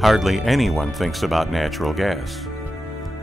hardly anyone thinks about natural gas.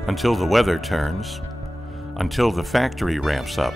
Until the weather turns, until the factory ramps up,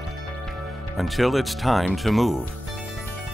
until it's time to move,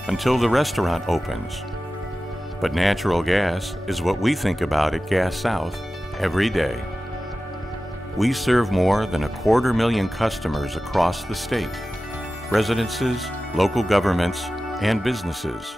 until the restaurant opens. But natural gas is what we think about at Gas South every day. We serve more than a quarter million customers across the state residences, local governments, and businesses,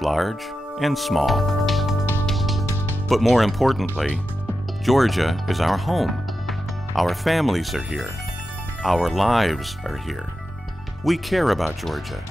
large and small. But more importantly, Georgia is our home. Our families are here. Our lives are here. We care about Georgia,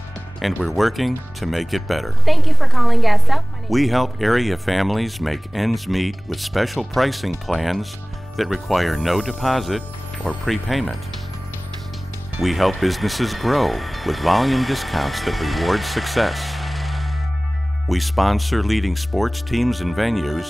and we're working to make it better. Thank you for calling Gas name- We help area families make ends meet with special pricing plans that require no deposit or prepayment. We help businesses grow with volume discounts that reward success. We sponsor leading sports teams and venues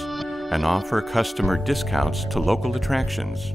and offer customer discounts to local attractions.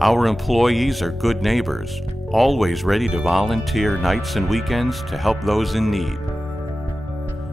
Our employees are good neighbors, always ready to volunteer nights and weekends to help those in need.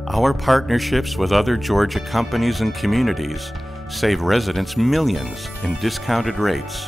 Our partnerships with other Georgia companies and communities save residents millions in discounted rates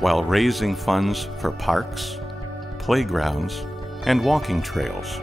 while raising funds for parks, playgrounds, and walking trails.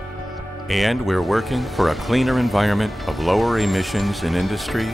And we're working for a cleaner environment of lower emissions in industry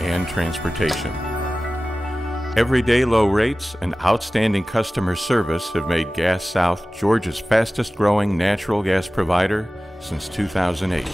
and transportation. Everyday low rates and outstanding customer service have made Gas South Georgia's fastest growing natural gas provider since 2008.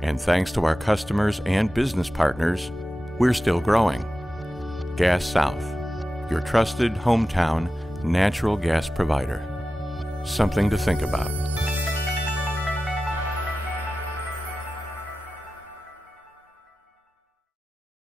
And thanks to our customers and business partners, we're still growing. Gas South, your trusted hometown natural gas provider. Something to think about.